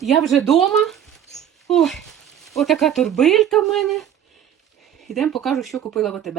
Я вже вдома. Ой, отака турбилька в мене. Ідемо покажу, що купила в АТБ.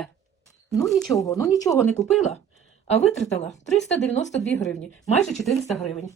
Ну нічого, ну нічого не купила, а витратила 392 гривні, майже 400 гривень.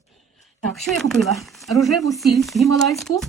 Так, що я купила? Рожеву сіль гімалайську,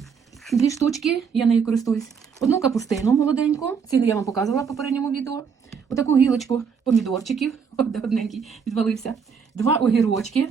дві штучки, я нею користуюсь. Одну капустину молоденьку, ціни я вам показувала в попередньому відео. Отаку гілочку помідорчиків, одненький відвалився. Два огірочки.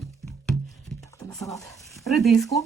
Так, то на салат. Редиску.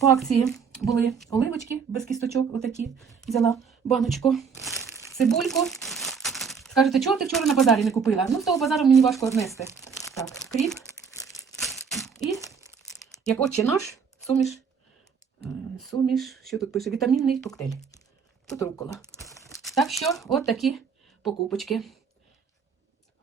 По акції були оливочки без кісточок, отакі. Взяла баночку. Цибульку. Скажете, чого ти вчора на базарі не купила? Ну, з того базару мені важко однести. Так, кріп. І, як отче наш, суміш. е, Суміш, що тут пише? Вітамінний коктейль. Тут рукола. Так що, от такі покупочки.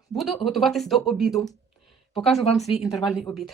Буду готуватись до обіду. Покажу вам свій інтервальний обід.